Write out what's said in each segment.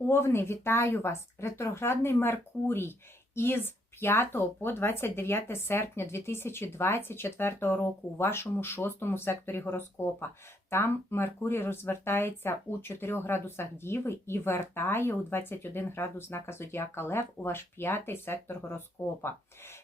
Овни, вітаю вас! Ретроградний Меркурій із 5 по 29 серпня 2024 року у вашому шостому секторі гороскопа. Там Меркурій розвертається у 4 градусах Діви і вертає у 21 градус знака Зодіака Лев у ваш п'ятий сектор гороскопа.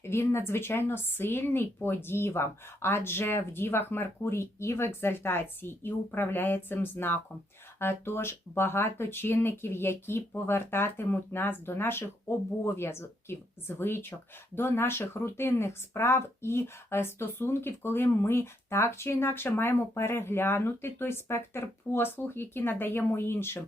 Він надзвичайно сильний по дівам, адже в дівах Меркурій і в екзальтації, і управляє цим знаком. Е, Тож багато чинників, які повертатимуть нас до наших обов'язків, звичок, до наших рутинних справ і е, стосунків, коли ми так чи інакше маємо переглянути той спектр послуг, які надаємо іншим,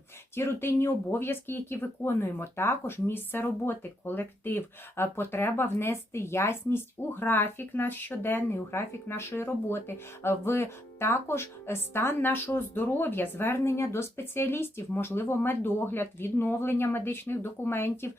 ті рутинні обов'язки, які виконуємо, також місце роботи, колектив, е, потреба внести ясність у графік наш щоденний, у графік нашої роботи, в також е, стан нашого здоров'я, звернення до спеціалістів, можливо, медогляд, відновлення медичних документів,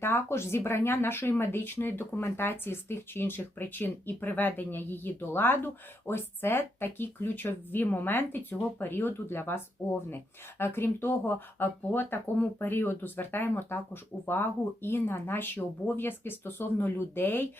також зібрання нашої медичної документації з тих чи інших причин і приведення її до ладу. Ось це такі ключові моменти цього періоду для вас овни. Е, Крім того, е, по такому періоду звертаємо також увагу і на наші обов'язки стосовно людей,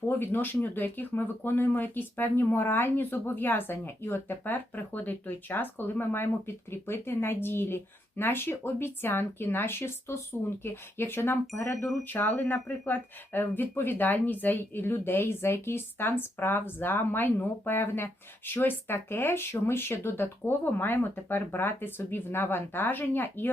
по відношенню до яких ми виконуємо якісь певні моральні зобов'язання. І от тепер приходить той час, коли ми маємо підкріпити на ділі. Наші обіцянки, наші стосунки, якщо нам передоручали, наприклад, е, відповідальність за людей, за якийсь стан справ, за майно певне, щось таке, що ми ще додатково маємо тепер брати собі в навантаження і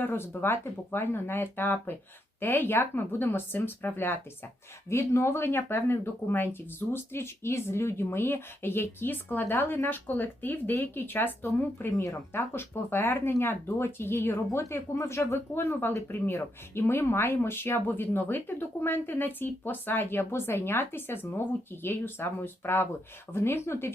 розбивати буквально на етапи. Те, як ми будемо з цим справлятися, відновлення певних документів, зустріч із людьми, які складали наш колектив деякий час тому, приміром, також повернення до тієї роботи, яку ми вже виконували, приміром, і ми маємо ще або відновити документи на цій посаді, або зайнятися знову тією самою справою, вникнути в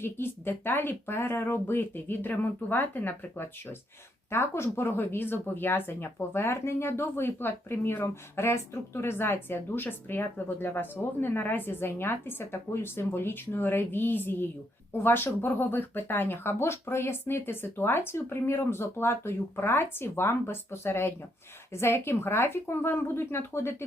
якісь деталі, переробити, відремонтувати, наприклад, щось. Також боргові зобов'язання, повернення до виплат, приміром, реструктуризація дуже сприятливо для вас. Овни наразі зайнятися такою символічною ревізією у ваших боргових питаннях, або ж прояснити ситуацію, приміром, з оплатою праці вам безпосередньо, за яким графіком вам будуть надходити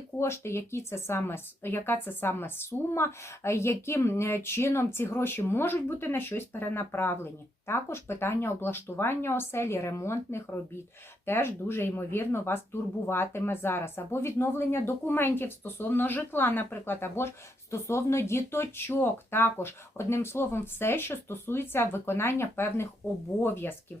кошти, які це саме, яка це саме сума, е, яким е, чином ці гроші можуть бути на щось перенаправлені. Також питання облаштування оселі, ремонтних робіт теж дуже ймовірно вас турбуватиме зараз. Або відновлення документів стосовно житла, наприклад, або ж стосовно діточок. Також, одним словом, все, що стосується виконання певних обов'язків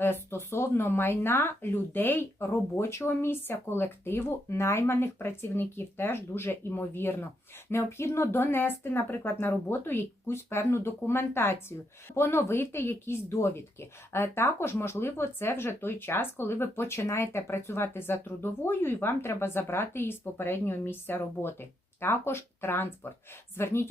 е, стосовно майна людей, робочого місця, колективу, найманих працівників, теж дуже імовірно. Необхідно донести, наприклад, на роботу якусь певну документацію, поновити якісь довідки. Е, Також, можливо, це вже той час, коли ви починаєте працювати за трудовою, і вам треба забрати її з попереднього місця роботи. Також транспорт. Зверніть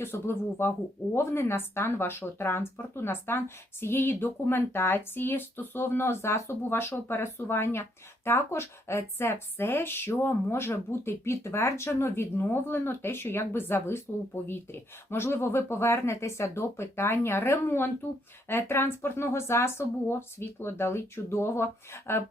особливу увагу овни на стан вашого транспорту, на стан цієї документації стосовно засобу вашого пересування. Також е, це все, що може бути підтверджено, відновлено, те, що якби зависло у повітрі. Можливо, ви повернетеся до питання ремонту е, транспортного засобу. О, світло дали чудово. Е,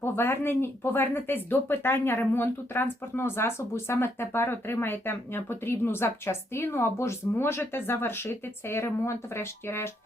повернетесь до питання ремонту транспортного засобу, і саме тепер отримаєте потрібну запчастину або ж зможете завершити цей ремонт, врешті-решт.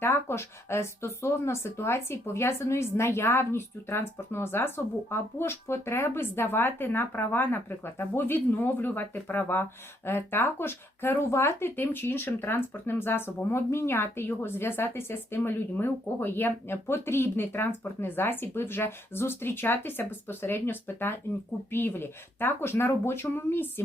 Також стосовно ситуації, пов'язаної з наявністю транспортного засобу, або ж потреби здавати на права, наприклад, або відновлювати права, Е, також керувати тим чи іншим транспортним засобом, обміняти його, зв'язатися з тими людьми, у кого є потрібний транспортний засіб, і вже зустрічатися безпосередньо з питань купівлі. Також на робочому місці,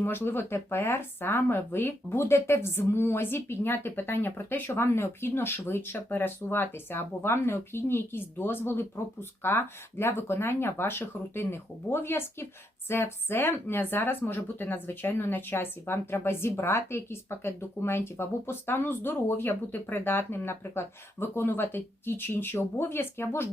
можливо, тепер саме ви будете в змозі підняти питання про те, що вам необхідно швидше пересуватися, або вам необхідні якісь дозволи, пропуска для виконання ваших рутинних обов'язків. Це все е, зараз може бути надзвичайно на часі. Вам треба зібрати якийсь пакет документів, або по стану здоров'я бути придатним, наприклад, виконувати ті чи інші обов'язки, або ж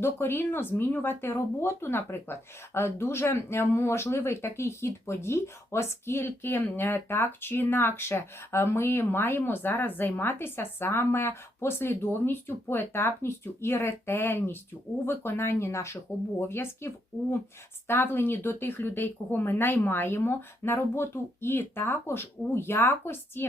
докорінно змінювати роботу, наприклад. Е, Дуже е, можливий такий хід подій, оскільки так чи інакше ми маємо зараз займатися саме послідовністю, поетапністю і ретельністю у виконанні наших обов'язків, у ставленні до тих людей, кого ми наймаємо на роботу, і також у якості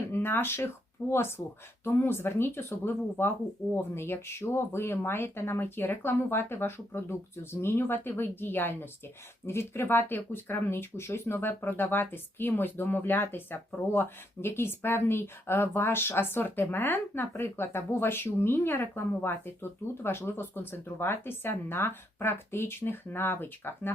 наших. Послуг, тому зверніть особливу увагу овни, якщо ви маєте на меті рекламувати вашу продукцію, змінювати вид діяльності, відкривати якусь крамничку, щось нове продавати, з кимось домовлятися про якийсь певний е, ваш асортимент, наприклад, або ваші вміння рекламувати, то тут важливо сконцентруватися на практичних навичках, на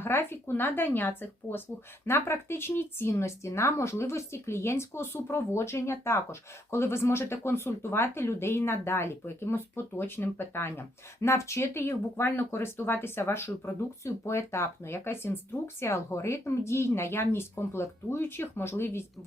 графіку надання цих послуг, на практичній цінності, на можливості клієнтського супроводження також, коли ви зможете консультувати людей надалі по якимось поточним питанням, навчити їх буквально користуватися вашою продукцією поетапно, якась інструкція, алгоритм дій, наявність комплектуючих, можливість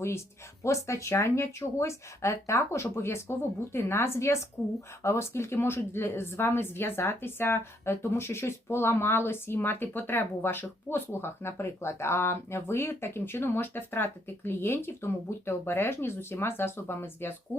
постачання чогось, Е, також обов'язково бути на зв'язку, е, оскільки можуть з вами зв'язатися, е, тому що щось поламалось і мати потребу у ваших послугах, наприклад. А ви таким чином можете втратити клієнтів, тому будьте обережні з усіма засобами зв'язку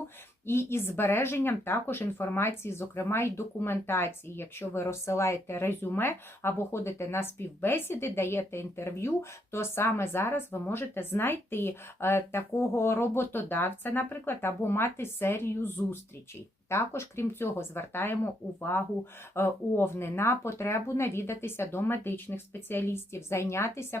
і із збереженням також інформації, зокрема і документації. Якщо ви розсилаєте резюме або ходите на співбесіди, даєте інтерв'ю, то саме зараз ви можете знайти е, такого роботодавця, наприклад, або мати серію зустрічей. Також, крім цього, звертаємо увагу е, овни на потребу навідатися до медичних спеціалістів, зайнятися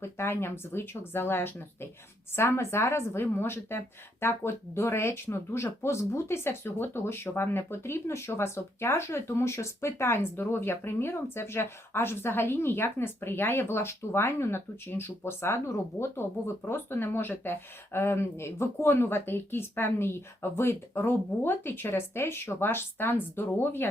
питанням звичок залежностей. Саме зараз ви можете так, от доречно, дуже позбутися всього того, що вам не потрібно, що вас обтяжує, тому що з питань здоров'я, приміром, це вже аж взагалі ніяк не сприяє влаштуванню на ту чи іншу посаду, роботу, або ви просто не можете ем, виконувати якийсь певний вид роботи через те, що ваш стан здоров'я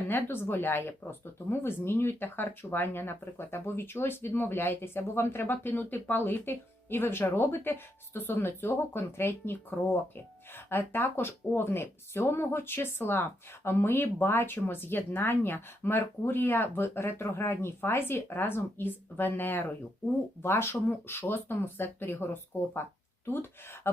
не дозволяє просто. Тому ви змінюєте харчування, наприклад, або від чогось відмовляєтесь, або вам треба кинути палити, і ви вже робите стосовно цього конкретні кроки. Е, Також овни 7 числа ми бачимо з'єднання Меркурія в ретроградній фазі разом із Венерою у вашому шостому секторі гороскопа. Тут е,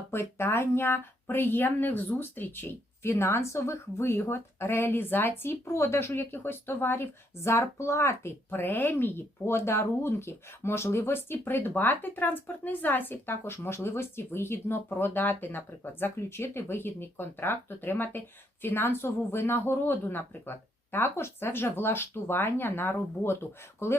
питання приємних зустрічей, фінансових вигод, реалізації продажу якихось товарів, зарплати, премії, подарунків, можливості придбати транспортний засіб, також можливості вигідно продати, наприклад, заключити вигідний контракт, отримати фінансову винагороду, наприклад. Також це вже влаштування на роботу, коли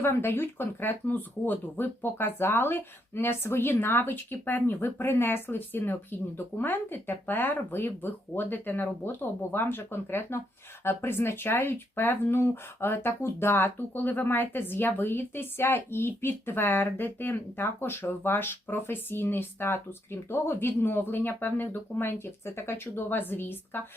вам дають конкретну згоду. Ви показали е, свої навички певні, ви принесли всі необхідні документи. Тепер ви виходите на роботу, або вам вже конкретно е, призначають певну е, таку дату, коли ви маєте з'явитися і підтвердити також ваш професійний статус. Крім того, відновлення певних документів. Це така чудова звістка,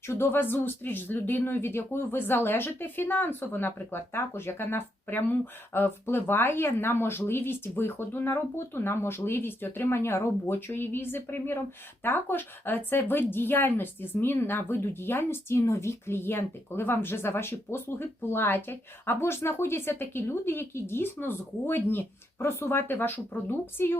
чудова зустріч з людиною, від якої ви залежите фінансово, наприклад, також, яка напряму е, впливає на можливість виходу на роботу, на можливість отримання робочої візи, приміром. Також е, це вид діяльності, зміна виду діяльності і нові клієнти, коли вам вже за ваші послуги платять, або ж знаходяться такі люди, які дійсно згодні просувати вашу продукцію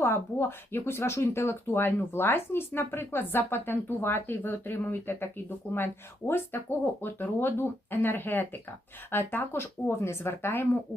або якусь вашу інтелектуальну власність, наприклад, запатентувати, і ви отримуєте такий документ. Ось такого от роду енергетика. Е, Також овни звертаємо увагу,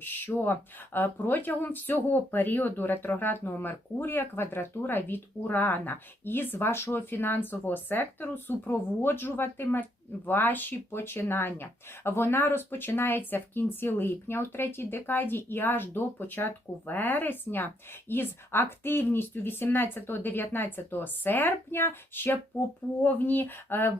що е, протягом всього періоду ретроградного Меркурія квадратура від Урана із вашого фінансового сектору супроводжуватиме ваші починання. Вона розпочинається в кінці липня, у третій декаді, і аж до початку вересня, із активністю 18-19 серпня ще поповні. е,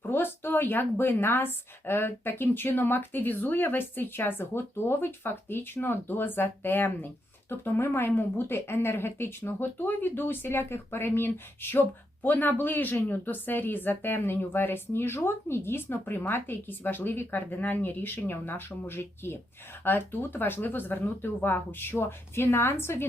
Просто якби нас е, таким чином активізує весь цей час, готовить фактично до затемнень. Тобто ми маємо бути енергетично готові до усіляких перемін, щоб по наближенню до серії затемнень у вересні і жовтні дійсно приймати якісь важливі кардинальні рішення в нашому житті. Е, Тут важливо звернути увагу, що фінансові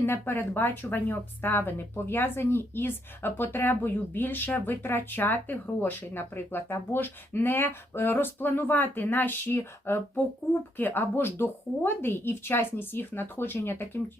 непередбачувані обставини пов'язані із е, потребою більше витрачати грошей, наприклад, або ж не е, розпланувати наші покупки або ж доходи і вчасність їх надходження таким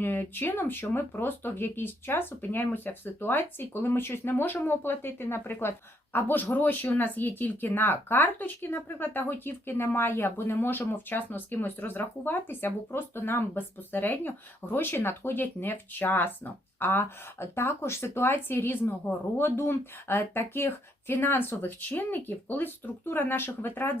чином, що ми просто в якийсь час опиняємося в ситуації, коли ми щось не можемо оплатити, наприклад, Або ж гроші у нас є тільки на карточки, наприклад, а готівки немає, або не можемо вчасно з кимось розрахуватися, або просто нам безпосередньо гроші надходять невчасно. А також ситуації різного роду е, таких фінансових чинників, коли структура наших витрат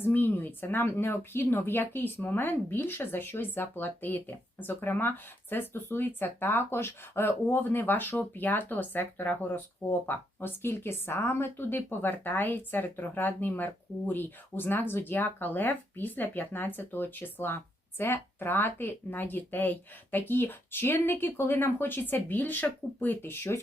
змінюється. Нам необхідно в якийсь момент більше за щось заплатити. Зокрема, це стосується також е, овни вашого п'ятого сектора гороскопа, оскільки саме туди повертається ретроградний Меркурій у знак Зодіака Лев після 15 числа. Це трати на дітей. Такі чинники, коли нам хочеться більше купити, щось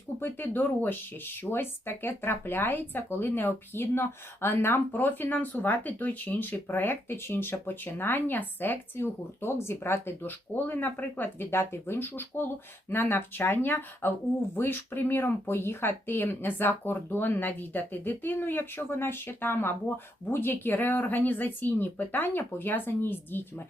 купити дорожче, щось таке трапляється, коли необхідно нам профінансувати той чи інший проєкт, чи інше починання, секцію, гурток, зібрати до школи, наприклад, віддати в іншу школу на навчання, у виш, приміром, поїхати за кордон, навідати дитину, якщо вона ще там, або будь-які реорганізаційні питання пов'язані з дітьми.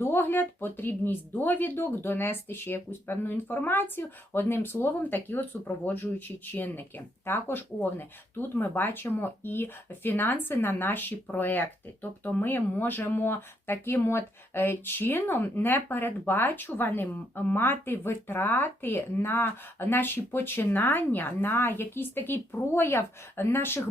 Медогляд, потрібність довідок, донести ще якусь певну інформацію. Одним словом, такі от супроводжуючі чинники. Також овни. Тут ми бачимо і фінанси на наші проекти. Тобто ми можемо таким от е, чином непередбачуваним мати витрати на наші починання, на якийсь такий прояв наших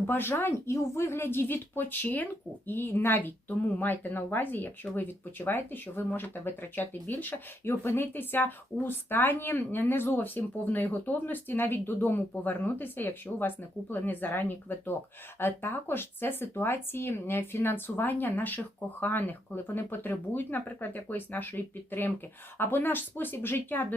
бажань і у вигляді відпочинку, і навіть тому майте на увазі, якщо ви відпочиваєте, що ви можете витрачати більше і опинитися у стані не зовсім повної готовності, навіть додому повернутися, якщо у вас не куплений зарані квиток. Е, Також це ситуації е, фінансування наших коханих, коли вони потребують, наприклад, якоїсь нашої підтримки, або наш спосіб життя, до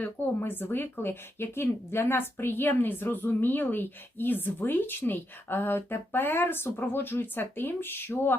якого ми звикли, який для нас приємний, зрозумілий і звичний, е, тепер супроводжується тим, що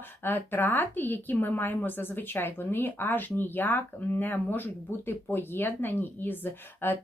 трати, які ми маємо зазвичай, вони аж ніяк не можуть бути поєднані із е,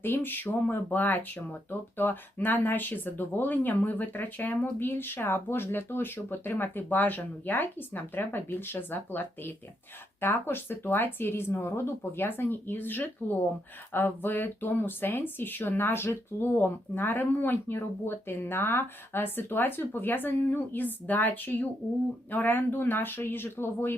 тим, що ми бачимо. Тобто на наші задоволення ми витрачаємо більше, або ж для того, щоб отримати бажану якість, нам треба більше заплатити. Також ситуації різного роду пов'язані із житлом, е, в тому сенсі, що на житло, на ремонтні роботи, на е, ситуацію пов'язану із здачею у оренду нашої житлової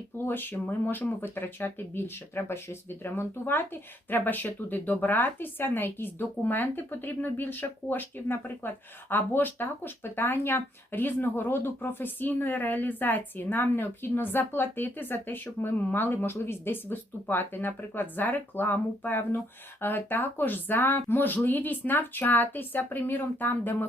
площі, ми можемо витрачати більше. Треба щось відремонтувати, треба ще туди добратися, на якісь документи потрібно більше коштів, наприклад. Або ж також питання різного роду професійної реалізації. Нам необхідно заплатити за те, щоб ми мали можливість десь виступати, наприклад, за рекламу певну, е, також за можливість навчатися, приміром, там, де ми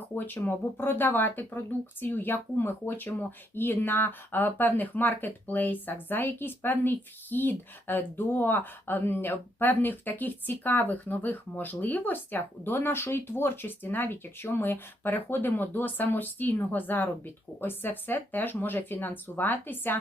хочемо, або продавати продукцію, яку ми хочемо, і на е, певних маркетплейсах, за якийсь певний вхід е, до ем, певних таких цікавих нових можливостях до нашої творчості, навіть якщо ми переходимо до самостійного заробітку. Ось це все теж може фінансуватися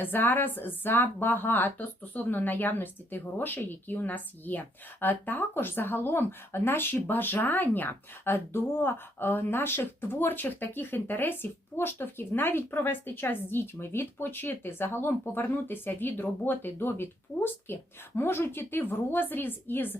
зараз забагато стосовно наявності тих грошей, які у нас є. Е, Також загалом наші бажання е, до е, наших творчих таких інтересів, поштовхів, навіть провести час з дітьми, відпочити, загалом повернутися від роботи до відпустки, можуть іти в розріз із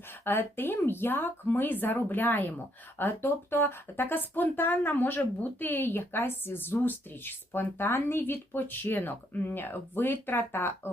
тим, як ми заробляємо. Тобто така спонтанна може бути якась зустріч, спонтанний відпочинок, витрата е,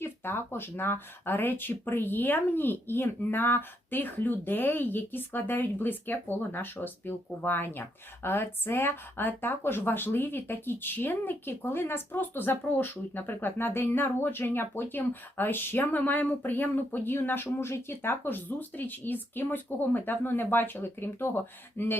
коштів також на речі приємні і на тих людей, які складають близьке коло нашого спілкування. Е, Це е, також важливі такі чинники, коли нас просто запрошують, наприклад, на день народження, потім е, ще ми маємо приємну подію в нашому житті, також зустріч із кимось, кого ми давно не бачили. Крім того,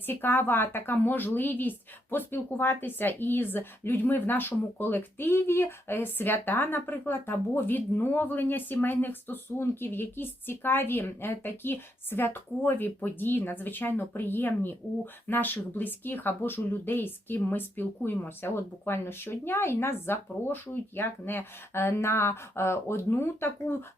цікава така можливість поспілкуватися із людьми в нашому колективі, свята, наприклад, або відновлення сімейних стосунків, якісь цікаві е, такі святкові події, надзвичайно приємні у наших близьких або ж у людей, з ким ми спілкуємося, от буквально щодня, і нас запрошують як не е, на е, одну таку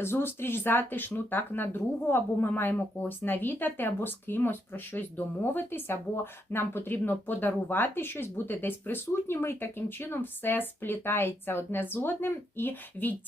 зустріч затишну, так на другу, або ми маємо когось навідати, або з кимось про щось домовитись, або нам потрібно подарувати щось, бути десь присутніми, і таким чином все сплітається одне з одним, і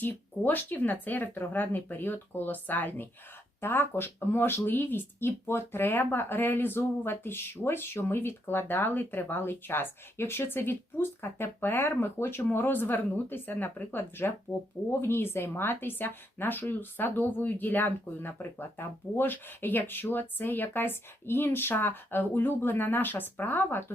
відтік коштів на цей ретроградний період колосальний. Також можливість і потреба реалізовувати щось, що ми відкладали тривалий час. Якщо це відпустка, тепер ми хочемо розвернутися, наприклад, вже по повній займатися нашою садовою ділянкою, наприклад, або ж якщо це якась інша е, улюблена наша справа, то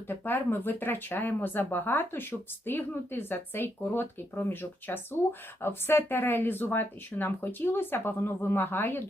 тепер ми витрачаємо забагато, щоб встигнути за цей короткий проміжок часу е, все те реалізувати, що нам хотілося, бо воно вимагає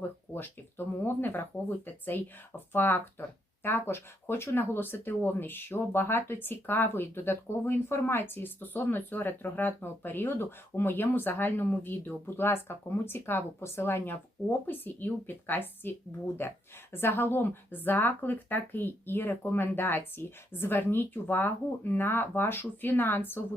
додаткових коштів. Тому не враховуйте цей фактор. Також хочу наголосити Овни, що багато цікавої додаткової інформації стосовно цього ретроградного періоду у моєму загальному відео. Будь ласка, кому цікаво, посилання в описі і у підкасті буде. Загалом заклик такий і рекомендації. Зверніть увагу на вашу фінансову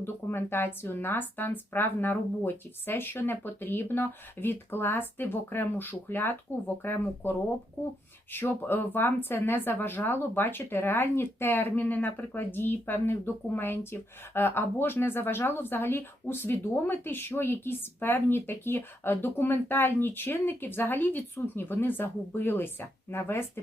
документацію, на стан справ на роботі. Все, що не потрібно, відкласти в окрему шухлядку, в окрему коробку щоб е, вам це не заважало бачити реальні терміни, наприклад, дії певних документів, е, або ж не заважало взагалі усвідомити, що якісь певні такі е, документальні чинники взагалі відсутні, вони загубилися. Навести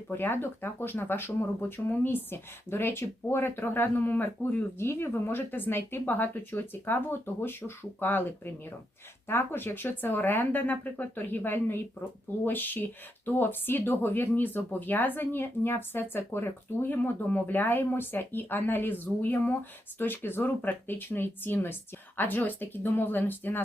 порядок також на вашому робочому місці. До речі, по ретроградному Меркурію в Діві ви можете знайти багато чого цікавого, того, що шукали, приміром. Також, якщо це оренда, наприклад, торгівельної площі, то всі договірні зобов'язання, все це коректуємо, домовляємося і аналізуємо з точки зору практичної цінності. Адже ось такі домовленості на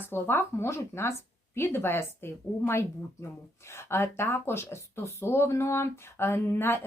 словах можуть нас підвести у майбутньому. Також стосовно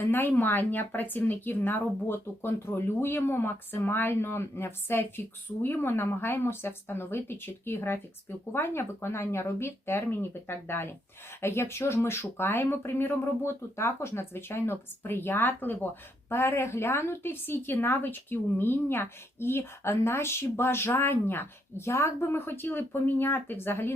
наймання працівників на роботу контролюємо, максимально все фіксуємо, намагаємося встановити чіткий графік спілкування, виконання робіт, термінів і так далі. Якщо ж ми шукаємо, приміром, роботу, також надзвичайно сприятливо переглянути всі ті навички, уміння і наші бажання, як би ми хотіли поміняти взагалі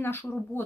нашу роботу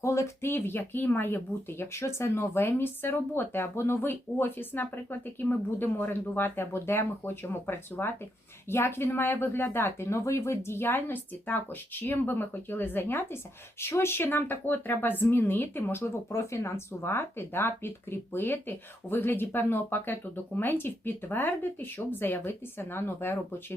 колектив, який має бути, якщо це нове місце роботи, або новий офіс, наприклад, який ми будемо орендувати, або де ми хочемо працювати, як він має виглядати, новий вид діяльності, також чим би ми хотіли зайнятися, що ще нам такого треба змінити, можливо, профінансувати, да, підкріпити у вигляді певного пакету документів, підтвердити, щоб заявитися на нове робоче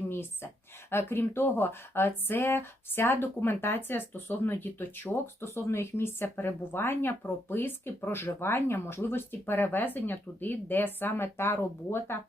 місце. Е, крім того, е, це вся документація стосовно діточок, стосовно їх місця перебування, прописки, проживання, можливості перевезення туди, де саме та робота,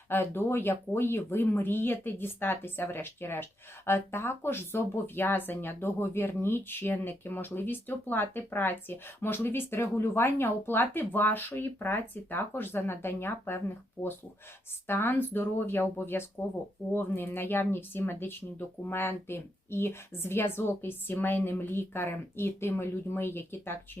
до якої ви мрієте дістатися, врешті-решт. Е, також зобов'язання, договірні чинники, можливість оплати праці, можливість регулювання оплати вашої праці, також за надання певних послуг, стан здоров'я обов'язково повний, наявні всі медичні документи і зв'язок із сімейним лікарем і тими людьми, які так чи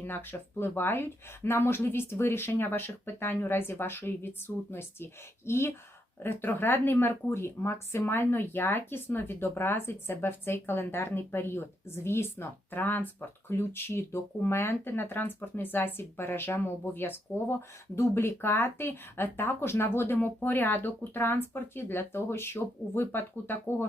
інакше впливають на можливість вирішення ваших питань у разі вашої відсутності. і Ретроградний Меркурій максимально якісно відобразить себе в цей календарний період. Звісно, транспорт, ключі, документи на транспортний засіб бережемо обов'язково, дублікати. Е, також наводимо порядок у транспорті для того, щоб у випадку такого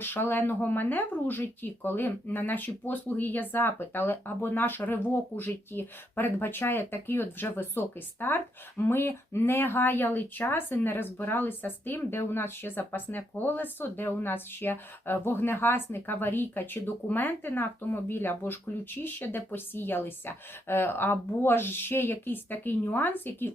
шаленого маневру у житті, коли на наші послуги є запит, але або наш ривок у житті передбачає такий от вже високий старт, ми не гаяли час і не розбиралися з тим, де у нас ще запасне колесо, де у нас ще е, вогнегасник, аварійка чи документи на автомобіль, або ж ключі ще де посіялися, е, або ж ще якийсь такий нюанс, який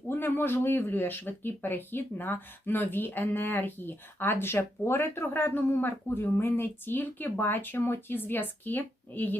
унеможливлює швидкий перехід на нові енергії. Адже по ретроградному Меркурію ми не тільки бачимо ті зв'язки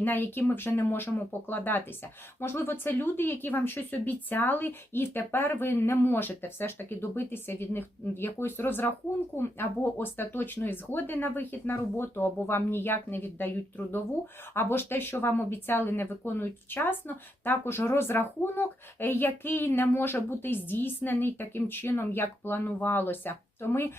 на які ми вже не можемо покладатися. Можливо, це люди, які вам щось обіцяли, і тепер ви не можете все ж таки добитися від них якогось розрахунку або остаточної згоди на вихід на роботу, або вам ніяк не віддають трудову, або ж те, що вам обіцяли, не виконують вчасно. Також розрахунок, е, який не може бути здійснений таким чином, як планувалося. Тобто ми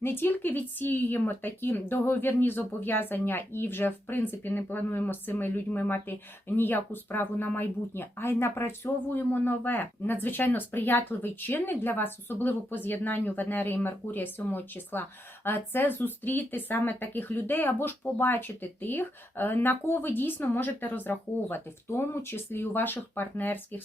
не тільки відсіюємо такі договірні зобов'язання і вже в принципі не плануємо з цими людьми мати ніяку справу на майбутнє, а й напрацьовуємо нове. Надзвичайно сприятливий чинник для вас, особливо по з'єднанню Венери і Меркурія 7 числа. Е, Це зустріти саме таких людей або ж побачити тих, е, на кого ви дійсно можете розраховувати, в тому числі у ваших партнерських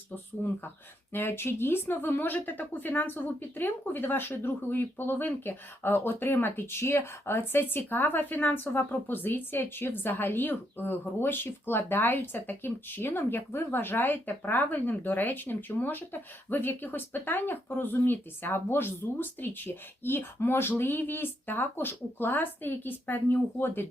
стосунках. Е, Чи дійсно ви можете таку фінансову підтримку від вашої другої половинки отримати? Чи це цікава фінансова пропозиція, чи взагалі гроші вкладаються таким чином, як ви вважаєте правильним, доречним? Чи можете ви в якихось питаннях порозумітися або ж зустрічі і можливість також укласти якісь певні угоди,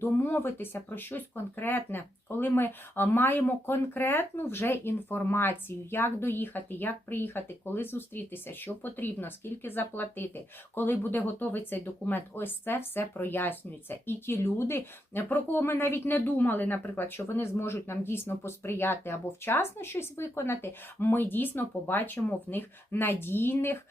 домовитися про щось конкретне, коли ми маємо конкретну вже інформацію, як доїхати, як приїхати, коли зустрітися, що потрібно, скільки заплатити, коли буде готовий цей документ. Ось це все прояснюється. І ті люди, е, про кого ми навіть не думали, наприклад, що вони зможуть нам дійсно посприяти або вчасно щось виконати, ми дійсно побачимо в них надійних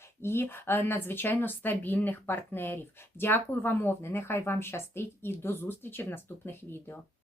і е, надзвичайно стабільних партнерів. Дякую вам, мовне. Нехай вам щастить і до зустрічі в наступних відео.